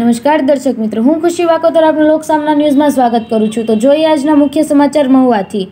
નમસ્કાર દર્શક મિત્રો, હું ખુશી વાકોતર આપનું લોકસામના ન્યૂઝમાં સ્વાગત કરું છું. તો જોઈએ આજના મુખ્ય સમાચાર મહુવાથી.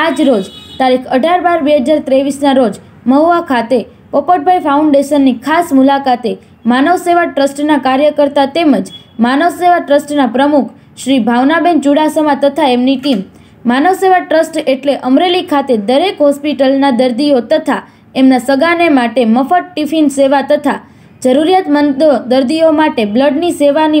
આજ રોજ, તારીખ અઢાર બાર બે હજાર ત્રેવીસના રોજ, મહુવા ખાતે પોપટભાઈ ફાઉન્ડેશનની ખાસ મુલાકાતે માનવ સેવા ટ્રસ્ટના કાર્યકર્તા તેમજ માનવ સેવા ટ્રસ્ટના પ્રમુખ શ્રી ભાવનાબેન ચુડાસમા તથા એમની ટીમ. માનવ સેવા ટ્રસ્ટ એટલે અમરેલી ખાતે દરેક હોસ્પિટલના દર્દીઓ તથા એમના સગાને માટે મફત ટિફિન સેવા તથા જરૂરિયાતમંદ દર્દીઓ માટે બ્લડની સેવાની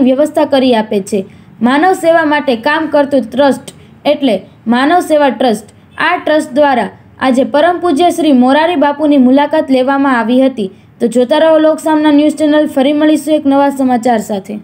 વ્યવસ્થા કરી આપે છે. માનવ સેવા માટે કામ કરતું ટ્રસ્ટ એટલે માનવ સેવા ટ્રસ્ટ. આ ટ્રસ્ટ દ્વારા આજે પરમ પૂજ્ય શ્રી મોરારી બાપુની મુલાકાત લેવામાં આવી હતી. તો જોતા રહો લોકસામના ન્યૂઝ ચેનલ ફરી મળીશું એક નવા સમાચાર સાથે.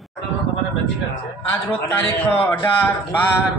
આજ રોજ તારીખ અઢાર બાર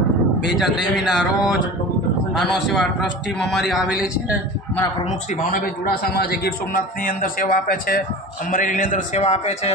બે હજાર ત્રેવીસના રોજ માનવ સેવા ટ્રસ્ટ ટીમ અમારી આવેલી છે. અમારા પ્રમુખ શ્રી ભાવનાભાઈ ચુડાસામાં જે ગીર સોમનાથની અંદર સેવા આપે છે, અમરેલીની અંદર સેવા આપે છે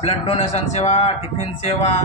બ્લડ ડોનેશન સેવા ટિફિન સેવા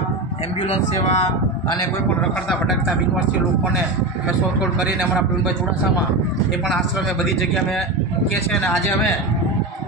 એમ્બ્યુલન્સ સેવા અને કોઈ પણ રખડતા ભટકતા બિનવાસી લોકોને અમે શોધખોળ કરીને અમારા પ્રવીણભાઈ ચુડાસામાં એ પણ આશ્રમે બધી જગ્યાએ અમે મૂકીએ છીએ અને આજે અમે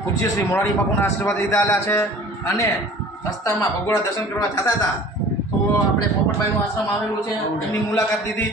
પૂજ્ય શ્રી મોરારી બાપુના આશીર્વાદ લીધેલા છે અને રસ્તામાં ભગોળા દર્શન કરવા જતા હતા. તો આપણે પોપટભાઈનું આશ્રમ આવેલું છે. એમની મુલાકાત લીધી.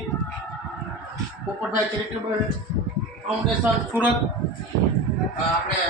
Popatbhai charitable foundation Surat. આપણે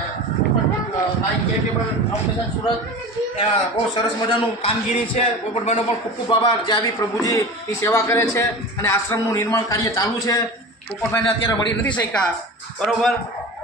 પોપટભાઈ ચેરિટેબલ ફાઉન્ડેશન સુરત. બહુ સરસ મજાનું કામગીરી છે. પોપટભાઈનો પણ ખૂબ ખૂબ આભાર. જે આવી પ્રભુજીની સેવા કરે છે અને આશ્રમનું નિર્માણ કાર્ય ચાલુ છે. પોપટભાઈને અત્યારે મળી નથી શક્યા. બરાબર?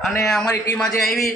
અને અમારી ટીમ આજે આવી.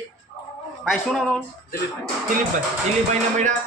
ભાઈ, શું નામ દિલીપભાઈ દિલીપભાઈ. દિલીપભાઈને મળ્યા.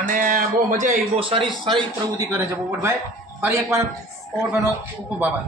અને બહુ મજા આવી. બહુ સારી સારી પ્રવૃત્તિ કરે છે પોપટભાઈ. ફરી એકવાર પોપટભાઈનો ખૂબ ખૂબ આભાર.